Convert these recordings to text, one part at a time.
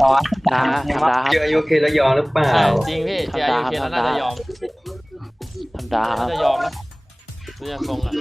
ต่อดาธรรมดาคเจรับอยูเคแล้วยอมหรือเปล่าใช่จริงพี่เจอธรรมยูดาเคแล้วน่าจะยอมธรรมดาครัน่าบจะยอมนะดูจากทรงอะ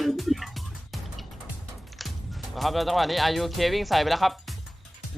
นะครับแล้วจังหวะนี้อายุเควิ่งใส่ไปแล้วครับ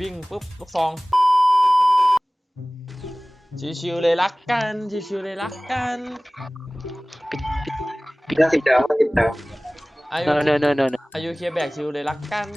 วิ่งปุ๊บลูกซองชิวๆเลยรักกันชิวๆเลยรักกันห้าสิบดาวห้าสิบดาวอายุเนอเนอเนอเนอเนออายุเคแบกชิวเลยรักกัน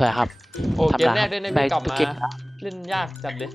สวยครับโอ้ธรรมเกมดาแรกได้ในได้มีกลับทุกมาเกมนะเล่นยากจัดเลย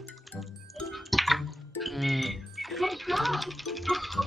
อืม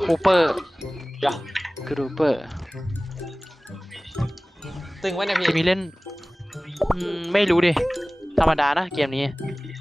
คูเปอร์กรูเปอร์ตึงไว้เนี่ยพี่จะมีเล่นอืมไม่รู้ดิ ธรรมดานะเกมนี้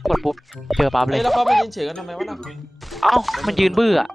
กดปุ๊บเจอปั๊บเลเฮ้ยยแล้วเขาไปยืนเฉยกันทำไมวะน่ะเอ้า มันยืนบื้ออะ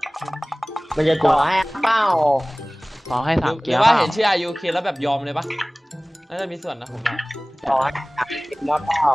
มันจะต่อให้เป้าต่อให้หสารืมอเกีหยรืร์อว่าเปล่าเห็นชื่ออายุเคแล้วแบบยอมเลยปะ น่าจะมีส่วนนะผมว่าต่อให้ติดมอเป้า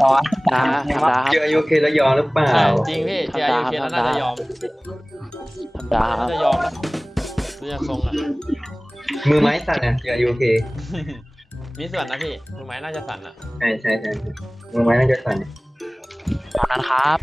ต่อดาธรรมดาคเจรับอยูเคแล้วยอมหรือเปล่าใช่จริงพี่เจออายุเคแล้วน่าจะยอมธรรมดาคน่ารับจะยอมนะดูจากทรงอะมือไม้สั่นอะเจอยูเคมีส่วนนะพี่มือไม้น่าจะสั่นอะใช่ใช่ใช่มือไม้น่าจะสั่นตามนั้นครับ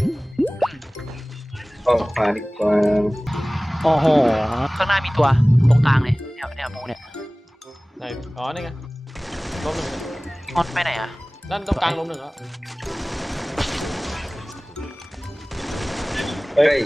ออกขวาดีกว่า โอ้โหข้างหน้ามีตัวตรงกลางเลยเนี่ยเนี่ยมูเนี่ยไหนอ๋อนี่ไงล้มหนึ่งออนไปไหนอะด้านตรงกลางล้มหนึ่งแล้วเฮ้ย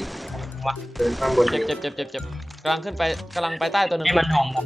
เดินข้างบนเจ็บเจ็บเจ็บเจ็บเจ็บกำลังขึ้นไปกำลังไปใต้ตัวหนึ่งให้มันทองมุม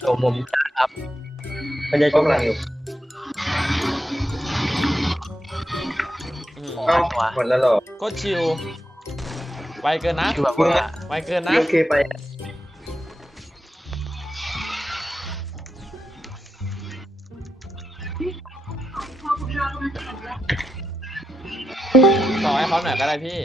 โตมุมครับมันจะก็ชุบกำลังอยู่อืมเอ้าหมดแล้วเหรอโคตรชิวไวเกินนะคือแบบว่าไวเกินนะยูเคไปต่อให้เขาหน่อยก็ได้พี่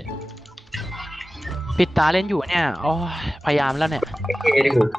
ปิดตาเล่นอยู่เนี่ยโอ้ยพยายามแล้วเนี่ยเคดีกว่า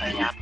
พยายาม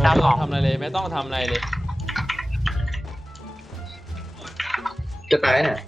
ไม่ต้องทำอะไรเลยไม่ต้องทำอะไรเลย จะตายน่ะ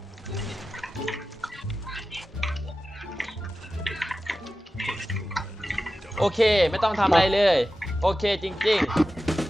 โอเค ไม่ต้องทำอะไรเลย โอเคจริง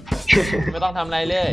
ๆ ไม่ต้องทำอะไรเลย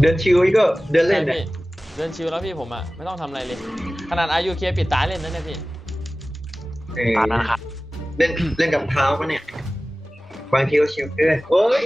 เดินชิวอีกก็เดินเล่นใช่เนี่ยพี่เดินชิวแล้วพี่ผมอะไม่ต้องทำอะไรเลย ขนาดอายุเคปิดตาเล่นนั่นเนี่ยพี่ เออตามนั้นครับ เล่นเล่นกับเท้าปะเนี่ย บางทีก็ชิวเกินโอ้ย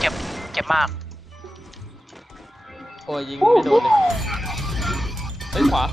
เจ็บเจ็บมาก โอ้ยยิงไม่โดนเลยเฮ้ยขวา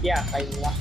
เยี่ยไปวะ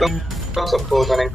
ต้องต้องสบโคตอนนั้น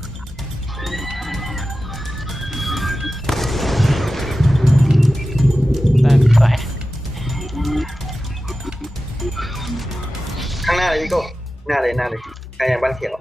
แต่สวยข้างหน้าเลยพี่โก้หน้าเลยหน้าเลยใครยังบ้านเขียว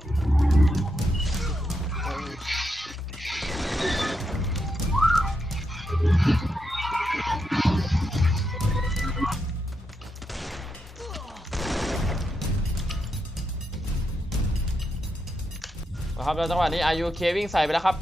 ครับแล้วจังหวะนี้อายุเควิ่งใส่ไปแล้วครับ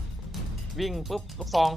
วิ่งปุ๊บลูกซอง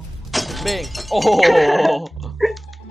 เบ้งโอ้โห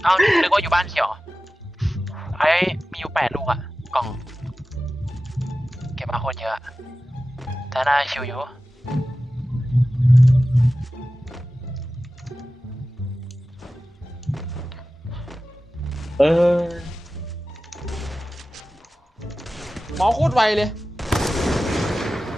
เอานึกว่าอยู่บ้านเขียวไอ้มีอยู่แปดลูกอะกล่อง เก็บมาโคตรเยอะอะแต่น่าชิวอยู่เออหมอโคตรไวเลย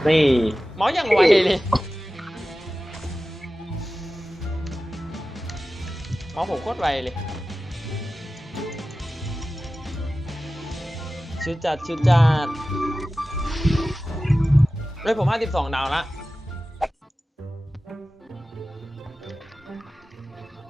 นี่หมออย่างไวเลยหมอผมโคตรไวเลยชุดจัดชุดจัดเฮ้ยผม52ดาวละ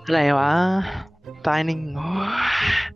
อะไรวะ ตายหนึ่งโอ้ย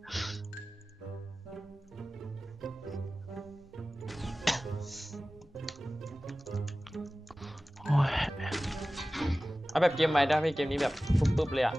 เอาแบบเกมใหม่ได้ไหมเกมนี้แบบปุ๊บๆเลยอะ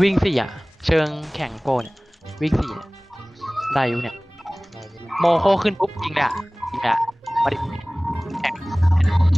วิ่งสี่อะ เชิงแข่งโกนยวิ่งสี่เนี่ยได้อยู่เนี่ย โมโคขึ้นปุ๊บยิงเลยอะยิงเลยอะมาดิ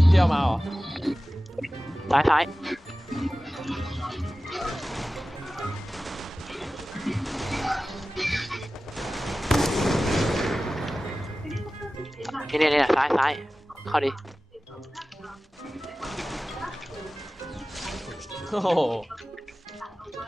เที่ยวมาเหรอซ้ายซ้ายนี่เนี่ยเนี่ยซ้ายซ้ายเข้าดิ โอ้โห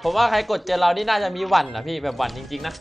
ผมว่าใครกดเจอเรานี่น่าจะมีหวันนะพี่แบบหวันจริงๆนะ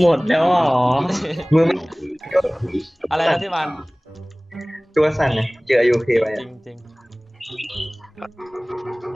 หมดแล้วเหรอมือมันอะไรนะพี่มัน ตัวสั่นนะเจอยูเคไปจริงจริง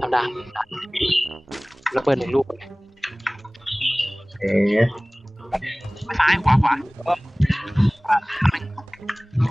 ธรรมดาแล้วเปิดหนึ่งลูกเอ๊ะซ้ายขวาขวา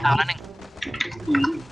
ดาวละหนึ่ง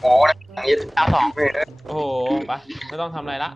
โอ้ ยทางยึดดาวสองไม่ได้ๆโอ้โหไปไม่ต้องทำอะไรละ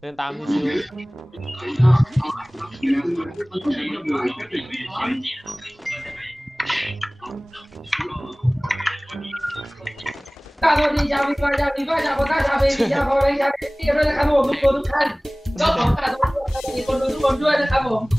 เดินตามชิวกราบสวัสดีชาวพิการชาวพิการชาวโคราชชาวเบรีชาวพอลชาวเบรีด้วยนะครับผมทุกคนทุกท่านก็ขอกราบสวัสดีคนดูทุกคนด้วยนะครับผมๆ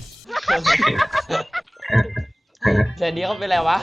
แต่ดีเขาเป็นอะไรวะ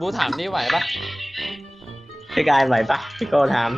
บูถามนี่ไหวปะพี่กายไหวปะพี่โกถาม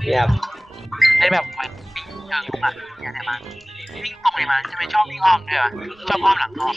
เงียบได้แบบไว้วิ่งเชิงยุกอะอย่าได้มาวิ่งตรงเลยมาใช่ไหมชอบวิ่งอ้อมด้วยอะชอบอ้อมหลังอ้อม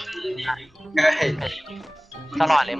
เฮ้ยตลอดเลย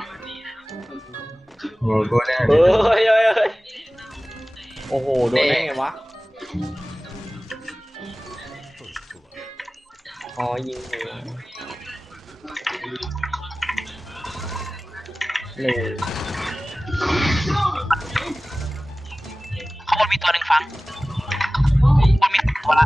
โอ้โหเนี่ยเฮ้ยเฮ้ยเฮ้ยโอ้โหโดนได้ไงวะอ๋อยิงหัว หนึ่งข้างบนมีตัวหนึ่งฟังบนมีตัวละ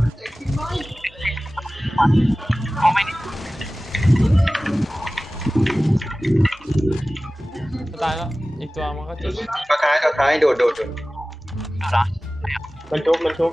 เอาไม่นี่จะตายแล้ว อีกตัวมันก็เจ็บปากกายปากกายโดดโดดโดดดูเหรอมันชุบมันชุบ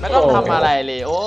ไม่ต้องทำอะไรเลยโอ้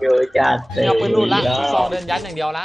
เยอะจัดไม่เอาปืนรูดละแล้วซองเดินยัดอย่างเดียวละ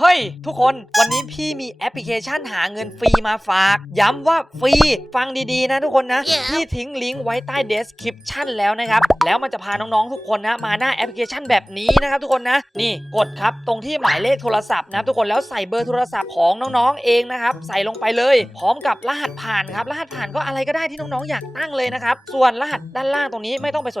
เฮ้ย ทุกคนวันนี้พี่มีแอปพลิเคชันหาเงินฟรีมาฝาก ย้ำว่าฟรี ฟังดีๆนะทุกคนนะพี่ทิ้งลิงก์ไว้ใต้ description แล้วนะครับ แล้วมันจะพาน้องๆทุกคนนะ มาหน้าแอปพลิเคชันแบบนี้นะครับทุกคนนะ นี่กดครับตรงที่หมายเลขโทรศัพท์นะครับทุกคนแล้วใส่เบอร์โทรศัพท์ของน้องๆเองนะครับ ใส่ลงไปเลย พร้อมกับรหัสผ่านครับ รหัสผ่านก็อะไรก็ได้ที่น้องๆอยากตั้งเลยนะครับส่วนรหัสด้านล่างตรงนี้ไม่ต้องไปส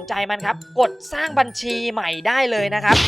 นใจมันครับกดสร้างบัญชีใหม่ได้เลยนะครับ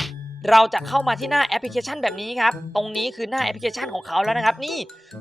เราจะเข้ามาที่หน้าแอปพลิเคชันแบบนี้ครับ ตรงนี้คือหน้าแอปพลิเคชันของเขาแล้วนะครับ นี่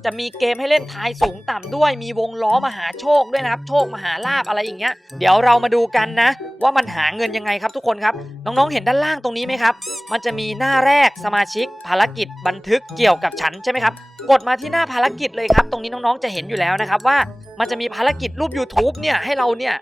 จะมีเกมให้เล่นทายสูงต่ำด้วย มีวงล้อมหาโชคด้วยนะครับ โชคมหาลาบอะไรอย่างเงี้ย เดี๋ยวเรามาดูกันนะ ว่ามันหาเงินยังไงครับทุกคนครับ น้องๆเห็นด้านล่างตรงนี้ไหมครับ มันจะมีหน้าแรกสมาชิก ภารกิจบันทึกเกี่ยวกับฉันใช่ไหมครับ กดมาที่หน้าภารกิจเลยครับ ตรงนี้น้องๆจะเห็นอยู่แล้วนะครับว่ามันจะมีภารกิจรูป YouTube เนี่ยให้เราเนี่ย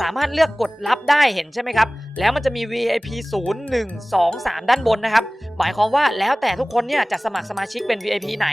สามารถเลือกกดรับได้เห็นใช่ไหมครับ แล้วมันจะมี VIP 0 1 2 3 ด้านบนนะครับ หมายความว่าแล้วแต่ทุกคนเนี่ยจะสมัครสมาชิกเป็น VIP ไหน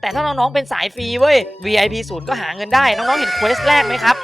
แต่ถ้าน้องๆเป็นสายฟรีเว้ย VIP 0 ก็หาเงินได้ น้องๆเห็นเควสแรกไหมครับ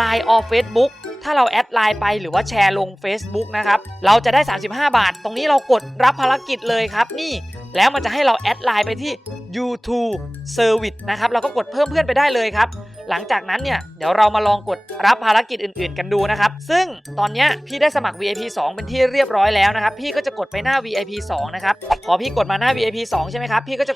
Line or Facebook ถ้าเราแอดไลน์ไปหรือว่าแชร์ลง Facebook นะครับ เราจะได้ 35 บาท ตรงนี้เรากดรับภารกิจเลยครับ นี่แล้วมันจะให้เราแอดไลน์ไปที่ YouTube Service นะครับ เราก็กดเพิ่มเพื่อนไปได้เลยครับ หลังจากนั้นเนี่ยเดี๋ยวเรามาลองกดรับภารกิจอื่น ๆ กันดูนะครับ ซึ่งตอนเนี้ยพี่ได้สมัคร VIP 2 เป็นที่เรียบร้อยแล้วนะครับ พี่ก็จะกดไปหน้า VIP 2 นะครับ พอพี่กดมาหน้า VIP 2 ใช่ไหมครับ พี่ก็จะ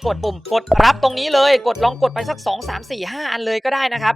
กดปุ่มกดรับตรงนี้เลย กดลองกดไปสัก 2 3 4 5 อันเลยก็ได้นะครับ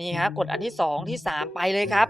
นี่ฮะกดอันที่ 2 ที่ 3 ไปเลยครับ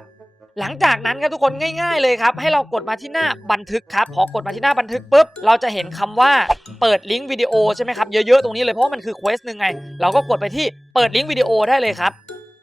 หลังจากนั้นครับทุกคนง่ายๆเลยครับ ให้เรากดมาที่หน้าบันทึกครับพอกดมาที่หน้าบันทึกปุ๊บเราจะเห็นคำว่าเปิดลิงก์วิดีโอใช่ไหมครับเยอะๆตรงนี้เลยเพราะว่ามันคือเควสหนึ่งไงเราก็กดไปที่เปิดลิงก์วิดีโอได้เลยครับ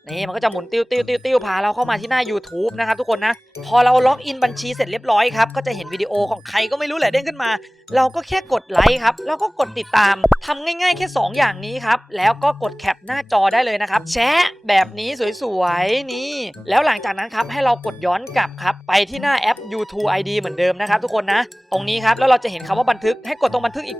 นี่มันก็จะหมุนติ้วติ้วติ้วติ้วพาเราเข้ามาที่หน้า YouTube นะครับทุกคนนะ พอเราล็อกอินบัญชีเสร็จเรียบร้อยครับ ก็จะเห็นวิดีโอของใครก็ไม่รู้แหละเด้งขึ้นมา เราก็แค่กดไลค์ครับแล้วก็กดติดตามทำง่ายๆแค่ 2 อย่างนี้ครับ แล้วก็กดแคปหน้าจอได้เลยนะครับ แชะแบบนี้สวยๆนี่ แล้วหลังจากนั้นครับให้เรากดย้อนกลับครับ ไปที่หน้าแอป YouTube ID เหมือนเดิมนะครับทุกคนนะ ตรงนี้ครับแล้วเราจะเห็นคำว่าบันทึกให้กดตรงบันทึกอีก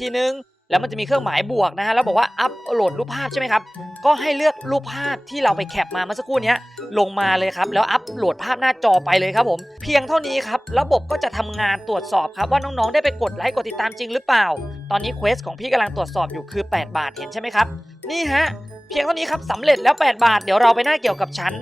ทีนึง แล้วมันจะมีเครื่องหมายบวกนะฮะแล้วบอกว่าอัพโหลดรูปภาพใช่ไหมครับก็ให้เลือกรูปภาพที่เราไปแคปมาเมื่อสักครู่นี้ลงมาเลยครับแล้วอัพโหลดภาพหน้าจอไปเลยครับผม เพียงเท่านี้ครับระบบก็จะทำงานตรวจสอบครับว่าน้องๆได้ไปกดไลค์กดติดตามจริงหรือเปล่า ตอนนี้เควสของพี่กำลังตรวจสอบอยู่คือ 8 บาทเห็นใช่ไหมครับ นี่ฮะเพียงเท่านี้ครับสำเร็จแล้ว 8 บาทเดี๋ยวเราไปหน้าเกี่ยวกับชั้น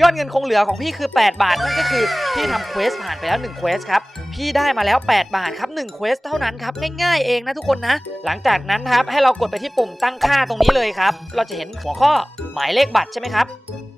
ยอดเงินคงเหลือของพี่คือ 8 บาทนั่นก็คือพี่ทำเควสผ่านไปแล้ว1เควสครับพี่ได้มาแล้ว 8 บาทครับ1เควสเท่านั้นครับง่ายๆเองนะทุกคนนะ หลังจากนั้นครับให้เรากดไปที่ปุ่มตั้งค่าตรงนี้เลยครับ เราจะเห็นหัวข้อหมายเลขบัตรใช่ไหมครับ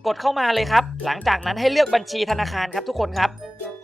กดเข้ามาเลยครับ หลังจากนั้นให้เลือกบัญชีธนาคารครับทุกคนครับ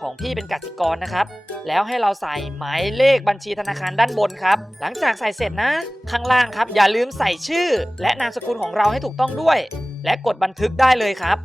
ของพี่เป็นกสิกรนะครับ แล้วให้เราใส่หมายเลขบัญชีธนาคารด้านบนครับ หลังจากใส่เสร็จนะ ข้างล่างครับ อย่าลืมใส่ชื่อ และนามสกุลของเราให้ถูกต้องด้วย และกดบันทึกได้เลยครับ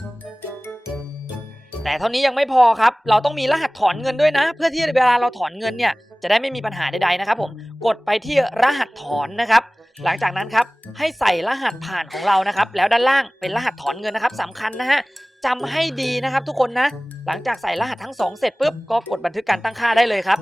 แต่เท่านี้ยังไม่พอครับ เราต้องมีรหัสถอนเงินด้วยนะ เพื่อที่เวลาเราถอนเงินเนี่ยจะได้ไม่มีปัญหาใดๆนะครับผมกดไปที่รหัสถอนนะครับ หลังจากนั้นครับให้ใส่รหัสผ่านของเรานะครับ แล้วด้านล่างเป็นรหัสถอนเงินนะครับสำคัญนะฮะจำให้ดีนะครับทุกคนนะ หลังจากใส่รหัสทั้งสองเสร็จปุ๊บก็กดบันทึกการตั้งค่าได้เลยครับ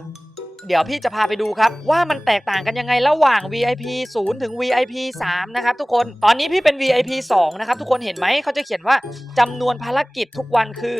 เดี๋ยวพี่จะพาไปดูครับ ว่ามันแตกต่างกันยังไงระหว่าง VIP 0 ถึง VIP 3 นะครับทุกคนตอนนี้พี่เป็น VIP 2 นะครับทุกคนเห็นไหมเขาจะเขียนว่าจำนวนภารกิจทุกวันคือ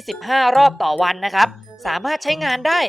25 รอบต่อวันนะครับสามารถใช้งานได้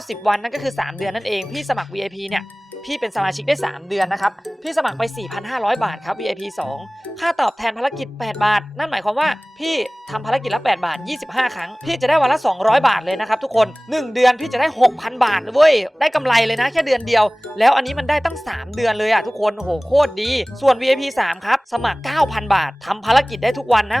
90 วันนั่นก็คือ 3 เดือนนั่นเองพี่สมัคร VIP เนี่ย พี่เป็นสมาชิกได้ 3 เดือนนะครับ พี่สมัครไป 4,500 บาทครับ VIP 2 ค่าตอบแทนภารกิจ 8 บาท นั่นหมายความว่าพี่ทำภารกิจละ 8 บาท 25 ครั้ง พี่จะได้วันละ 200 บาทเลยนะครับทุกคน 1 เดือนพี่จะได้ 6,000 บาทเว้ย ได้กำไรเลยนะแค่เดือนเดียว แล้วอันนี้มันได้ตั้ง 3 เดือนเลยอะทุกคนโอ้โหโคตรดี ส่วน VIP 3 ครับ สมัคร 9,000 บาททำภารกิจได้ทุกวันนะ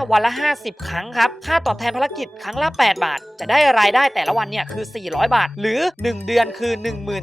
วันละ 50 ครั้งครับ ค่าตอบแทนภารกิจครั้งละ 8 บาท จะได้รายได้แต่ละวันเนี่ยคือ 400 บาท หรือ 1 เดือนคือ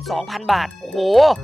12,000 บาท โห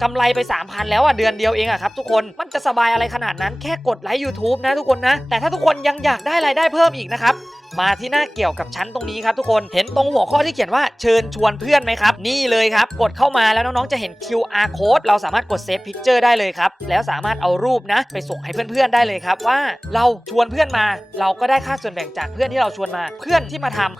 กำไรไป 3,000 แล้วอะเดือนเดียวเองอะครับทุกคนมันจะสบายอะไรขนาดนั้นแค่กดไลค์ YouTube นะทุกคนนะ แต่ถ้าทุกคนยังอยากได้รายได้เพิ่มอีกนะครับมาที่หน้าเกี่ยวกับชั้นตรงนี้ครับทุกคนเห็นตรงหัวข้อที่เขียนว่าเชิญชวนเพื่อนไหมครับ นี่เลยครับ กดเข้ามาแล้วน้องๆจะเห็น QR code เราสามารถกดเซฟพิกเจอร์ได้เลยครับ แล้วสามารถเอารูปนะ ไปส่งให้เพื่อนๆได้เลยครับ ว่าเราชวนเพื่อนมา เราก็ได้ค่าส่วนแบ่งจากเพื่อนที่เราชวนมา เพื่อนที่มาทำเ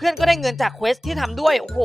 พื่อนก็ได้เงินจากเควสที่ทำด้วยโอ้โห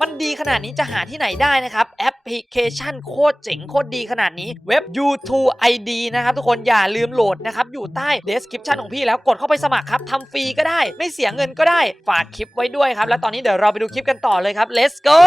มันดีขนาดนี้จะหาที่ไหนได้นะครับแอปพลิเคชันโคตรเจ๋งโคตรดีขนาดนี้เว็บ YouTube ID นะครับทุกคนอย่าลืมโหลดนะครับอยู่ใต้ description ของพี่แล้วกดเข้าไปสมัครครับทำฟรีก็ได้ไม่เสียเงินก็ได้ ฝากคลิปไว้ด้วยครับ แล้วตอนนี้เดี๋ยวเราไปดูคลิปกันต่อเลยครับ let's go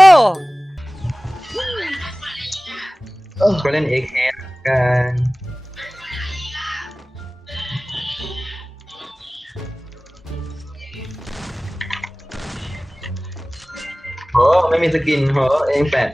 ก็เล่นเอเคกันโหไม่มีสกินโหเองแปด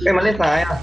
เอ้ยมันเล่นซ้ายอะ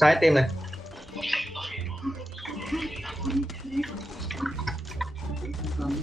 ซ้ายเต็มเลย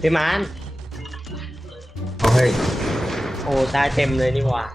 พี่มานเอาเฮ้ยโอ้ตายเต็มเลยนี่หว่า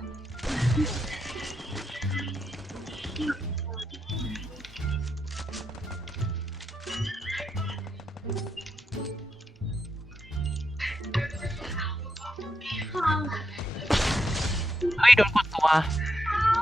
เฮ้ยโดนกดตัว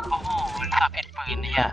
โอ้โหสับเอ็ดปืนเนี่ย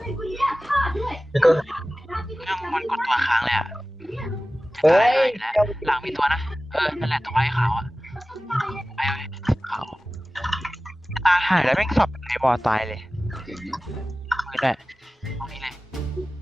นี่พี่ก็แล้วก็เรื่องมันกดตัวค้างเลยอะเฮ้ยจะตายแล้วหลังมีตัวนะ เออ นั่นแหละตัวไอ้ขาวอะไอ้ขาวตาหายแล้วแม่งสับในวอลตายเลยมือด้วยตรงนี้เลย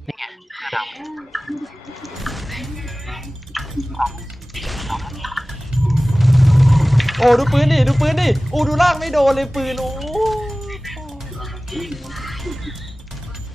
นี่ไงเสื้อดำของของโอ้ดูปืนดิ ดูปืนดิ โอ้ดูลากไม่โดนเลยปืน โอ้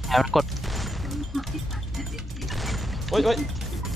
แล้วมันกดโอ้ยโอ้ย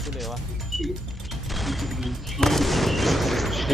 ดูเลยวะ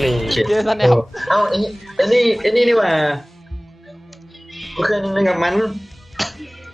นี่เจสันแนวเอ้าไอ้นี่ไอ้นี่ไอ้นี่นี่หว่ากูเคยเล่นกับมัน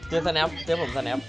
เจอสแนปเจอผมสแนป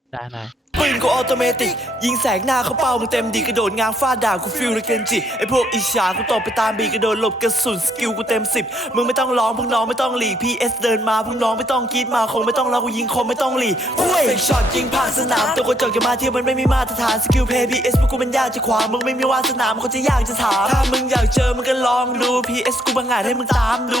ได้ได้ ปืนกูออโตเมติกยิงแสงหน้าเขาเป้ามึงเต็มดีกระโดดงางฟาดด่ากูฟิลเลยเกนจิไอพวกอิจฉากูตบไปตามบีกระโดดหลบกระสุนสกิลกูเต็มสิบมึงไม่ต้องร้องพวกน้องไม่ต้องหลีก PS เดินมาพวกน้องไม่ต้องกรีดมาคงไม่ต้องรอกูยิงคมไม่ต้องหลีกคุยเฟกช็อตยิงผ่านสนามตัวกระจกจะมาเที่ยวมันไม่มีมาตรฐานสกิลเพย์ PS พวกกูมันยากจะขวามึงไม่มีวาสนามเขาจะยากจะถามถ้ามึงอยากเจอมึงก็ลองดู PS กูบังอาจให้มึงตามดู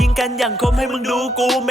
ยิงกันอย่างคมให้มึงดูกู